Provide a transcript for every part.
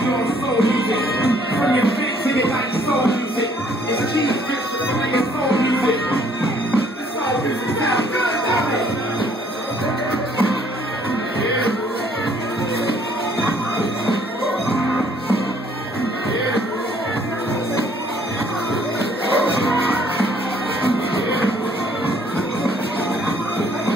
Beyond soul music.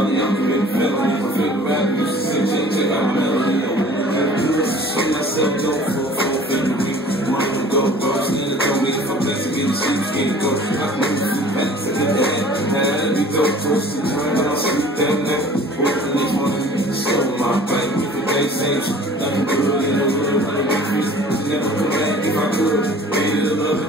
melody. I'm committing felony. I'm flipping rap music. Sing, check, check out my melody. I'm winning the duels. Show myself dope for a full finger week. Money to go, bro. Sneaker told me if I'm blessed to get the sheep, skin to go. I move through packs and the head. Now that'll be dope. Toasted time, but I'll sleep that night. Working this morning. Stole my bike. With the day saves. Like a girl in a world of my increase. Never come back if I could. Hated to love it,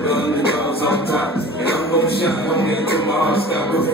but I'm the dogs on top. And I'm gonna shine. I'm gonna my heart stop.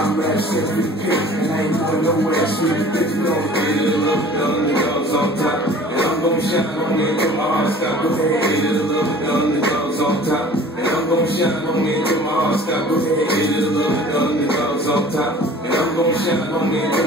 I'm rap shit, this pimp, and I ain't going nowhere, shit, bitch, no. Get it a little down, the dogs off top, and I'm gon' shine on it till my heart stop. Go ahead, get it a little down, the dogs off top, and I'm gon' shine on it till my heart stop. Go ahead, get it a little down, the dogs off top, and I'm gon' shine on it.